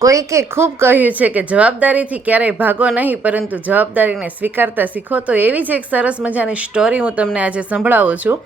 કોઈકે ખૂબ કહ્યું છે કે જવાબદારીથી ક્યારેય ભાગો નહીં, પરંતુ જવાબદારીને સ્વીકારતા શીખો. તો એવી જ એક સરસ મજાની સ્ટોરી હું તમને આજે સંભળાવું છું.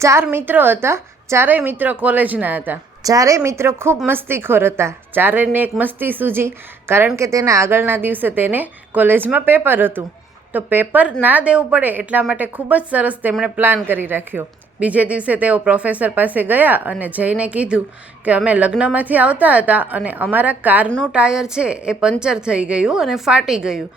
ચાર મિત્રો હતા, ચારેય મિત્રો કોલેજના હતા. ચારેય મિત્રો ખૂબ મસ્તીખોર હતા. ચારેયને એક મસ્તી સૂજી કારણ કે તેના આગળના દિવસે તેને કોલેજમાં પેપર હતું. તો પેપર ના દેવું પડે એટલા માટે ખૂબ જ સરસ તેમણે પ્લાન કરી રાખ્યો. બીજે દિવસે તેઓ પ્રોફેસર પાસે ગયા અને જઈને કીધું કે અમે લગ્નમાંથી આવતા હતા અને અમારા કારનું ટાયર છે એ પંચર થઈ ગયું અને ફાટી ગયું.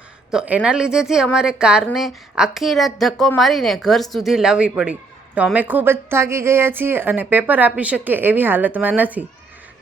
તો એના લીધેથી અમારે કારને આખી રાત ધક્કો મારીને ઘર સુધી લાવવી પડી. તો અમે ખૂબ જ થાકી ગયા છીએ અને પેપર આપી શકીએ એવી હાલતમાં નથી.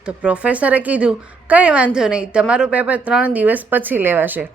તો પ્રોફેસરે કીધું, કંઈ વાંધો નહીં, તમારું પેપર ત્રણ દિવસ પછી લેવાશે.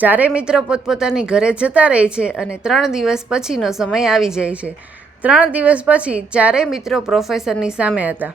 ચારે મિત્રો પોતપોતાની ઘરે જતા રહે છે અને ત્રણ દિવસ પછીનો સમય આવી જાય છે. ત્રણ દિવસ પછી ચારેય મિત્રો પ્રોફેસરની સામે હતા.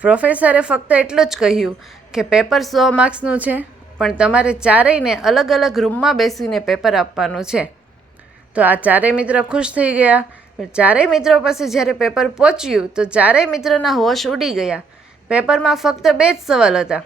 પ્રોફેસરે ફક્ત એટલું જ કહ્યું કે પેપર સો માર્ક્સનું છે, પણ તમારે ચારેયને અલગ અલગ રૂમમાં બેસીને પેપર આપવાનું છે. તો આ ચારેય મિત્રો ખુશ થઈ ગયા. ચારેય મિત્રો પાસે જ્યારે પેપર પહોંચ્યું, તો ચારેય મિત્રોના હોશ ઉડી ગયા. પેપરમાં ફક્ત બે જ સવાલ હતા.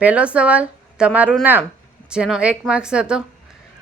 પહેલો સવાલ, તમારું નામ? જેનો એક માર્ક્સ હતો.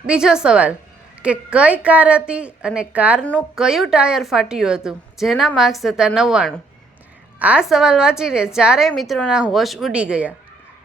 બીજો સવાલ કે કઈ કાર હતી અને કારનું કયું ટાયર ફાટ્યું હતું, જેના માર્ક્સ હતા નવ્વાણું. આ સવાલ વાંચીને ચારેય મિત્રોના હોશ ઉડી ગયા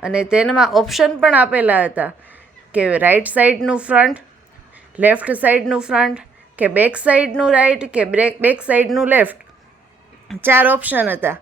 અને તેમાં ઓપ્શન પણ આપેલા હતા કે રાઈટ સાઈડનું ફ્રન્ટ લેફ્ટ સાઈડનું ફ્રન્ટ કે બેક સાઈડનું રાઈટ કે બ્રેક બેક સાઈડનું લેફ્ટ ચાર ઓપ્શન હતા.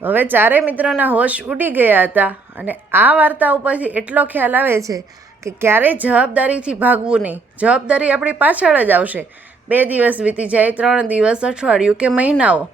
હવે ચારેય મિત્રોના હોશ ઉડી ગયા હતા અને આ વાર્તા ઉપરથી એટલો ખ્યાલ આવે છે કે ક્યારેય જવાબદારીથી ભાગવું નહીં. જવાબદારી આપણી પાછળ જ આવશે. બે દિવસ વીતી જાય, ત્રણ દિવસ, અઠવાડિયું કે મહિનાઓ.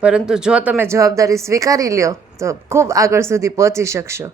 પરંતુ જો તમે જવાબદારી સ્વીકારી લ્યો, તો ખૂબ આગળ સુધી પહોંચી શકશો.